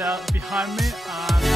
out behind me.